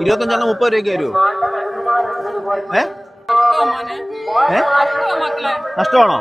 ഇരുപത്തഞ്ചെണ്ണം മുപ്പത് രൂപയ്ക്ക് വരുമോ ഏ? ഏ? നഷ്ടമാണോ?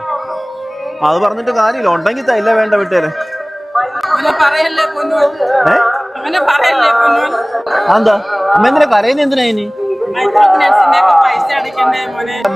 അത് പറഞ്ഞിട്ട് കാര്യമില്ല. ഉണ്ടെങ്കിൽ തല്ല വേണ്ട വിട്ടേരെ. എന്താ അമ്മ എന്തിനാ കരയുന്ന എന്തിനാ ഇനി?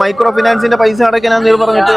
മൈക്രോ ഫിനാൻസിന്റെ പൈസ അടയ്ക്കാന്ന് അടയ്ക്കാനാന്ന് പറഞ്ഞിട്ട്?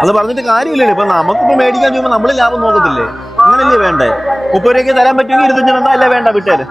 അത് പറഞ്ഞിട്ട് കാര്യമില്ലല്ലോ ഇപ്പൊ നമുക്കിപ്പോ മേടിക്കാൻ ചെയ്യുമ്പോ നമ്മൾ ലാഭം നോക്കത്തില്ലേ? അങ്ങനല്ലേ വേണ്ടേ? മുപ്പത് രൂപയ്ക്ക് തരാൻ പറ്റുമെങ്കിൽ ഇരുപത്തഞ്ചെണ്ണം അല്ല വേണ്ട വിട്ടേര്.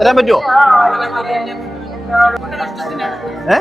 തരാൻ പറ്റുമോ? ഏ?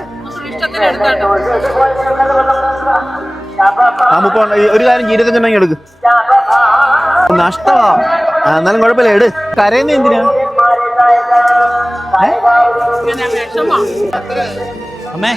ഒരു കാര്യം ഇരുപത്തഞ്ചെണ്ണം എടുക്ക്. നഷ്ടമാ. എന്നാലും കുഴപ്പമില്ല എട്. കരയുന്ന എന്തിനാ? അമ്മേ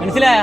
മനസ്സിലായ?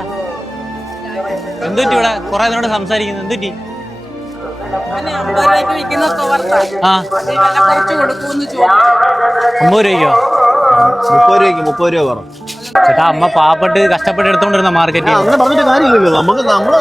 എന്തുറ്റി ഇവിടെ? കുറെ നിന്നോട് സംസാരിക്കുന്നു. എന്തുറ്റി ആ. അമ്പത് രൂപയ്ക്കോ? മുപ്പത് രൂപയ്ക്ക് മുപ്പത് രൂപ പറഞ്ഞു ചേട്ടാ അമ്മ പാവപ്പെട്ട് കഷ്ടപ്പെട്ട് എടുത്തോണ്ടിരുന്ന മാർക്കറ്റ് മാർക്കറ്റിൽ അങ്ങനെ പറഞ്ഞിട്ട് കാര്യമില്ലല്ലോ. നമുക്ക് നമ്മൾ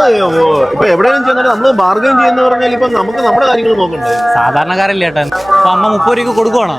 ഇപ്പൊ എവിടെയെങ്കിലും ചെന്നാലും നമ്മൾ ബാർഗൈൻ ചെയ്യുന്ന പറഞ്ഞാൽ ഇപ്പൊ നമുക്ക് നമ്മുടെ കാര്യങ്ങൾ നോക്കണ്ടേ? സാധാരണക്കാരല്ലേ ചേട്ടാ അപ്പൊ അമ്മ മുപ്പത് രൂപയ്ക്ക് കൊടുക്കുവാണോ?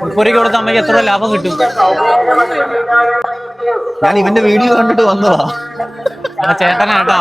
മുപ്പത് രൂപയ്ക്ക് കൊടുത്ത അമ്മയ്ക്ക് എത്ര ലാഭം കിട്ടും? ഞാൻ ഇവന്റെ വീഡിയോ കണ്ടിട്ട് വന്നതാ. ചേട്ടനാ ചേട്ടാ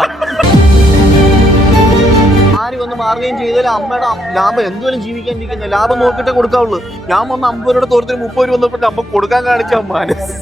ആര് വന്ന് ബാർഗൈൻ ചെയ്താലും അമ്മയുടെ ലാഭം എന്തുവരും ജീവിക്കാൻ ഇരിക്കുന്ന. ലാഭം നോക്കിട്ടേ കൊടുക്കാവുള്ളൂ. ഞാൻ വന്ന അമ്പത് രൂപയുടെ തോരത്തിന് മുപ്പത് രൂപ വന്നപ്പോൾ അമ്മ കൊടുക്കാൻ കാണിച്ച മനസ്സ്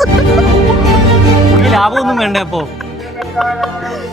ലാഭമൊന്നും വേണ്ടേ അപ്പോ?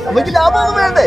അമ്മയ്ക്ക് ലാഭമൊന്നും വേണ്ടേ?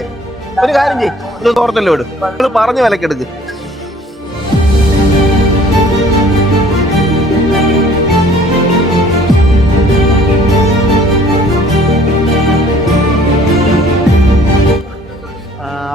ഒരു കാര്യം ചെയ്യ്. നിങ്ങൾ പറഞ്ഞ വിലക്കെടുക്ക്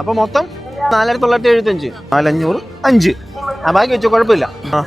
ആ, അപ്പൊ മൊത്തം നാലായിരത്തി തൊള്ളായിരത്തി എഴുപത്തി അഞ്ച് നാലഞ്ഞൂറ് അഞ്ച്. ആ ബാക്കി വെച്ചോ കുഴപ്പമില്ല. ആ.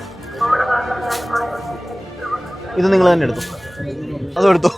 ഇത് നിങ്ങൾ തന്നെ എടുത്തു. അതും എടുത്തു.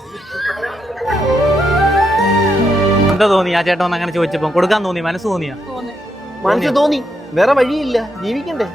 എന്താ തോന്നി? ആ ചേട്ടൻ അങ്ങനെ ചോദിച്ചപ്പോ കൊടുക്കാൻ തോന്നി? മനസ്സ് തോന്നിയാ? മനസ്സ് തോന്നി. വേറെ വഴിയില്ല. ജീവിക്കണ്ടേ.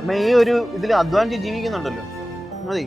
അമ്മ ഈ ഒരു ഇതിൽ അധ്വാനിച്ച് ജീവിക്കുന്നുണ്ടല്ലോ. മതി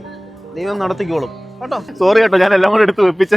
ദൈവം നടത്തിക്കോളും. കേട്ടോ? സോറി കേട്ടോ ഞാൻ എല്ലാം കൂടെ എടുത്ത് വെപ്പിച്ചു.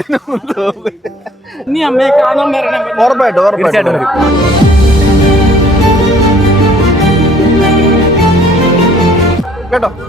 ഉറപ്പായിട്ടും ഉറപ്പായിട്ടും.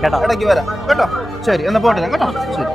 കേട്ടോ. ഇടയ്ക്ക് വരാം. കേട്ടോ? ശരി എന്നാ പോട്ടെ കേട്ടോ? ശരി.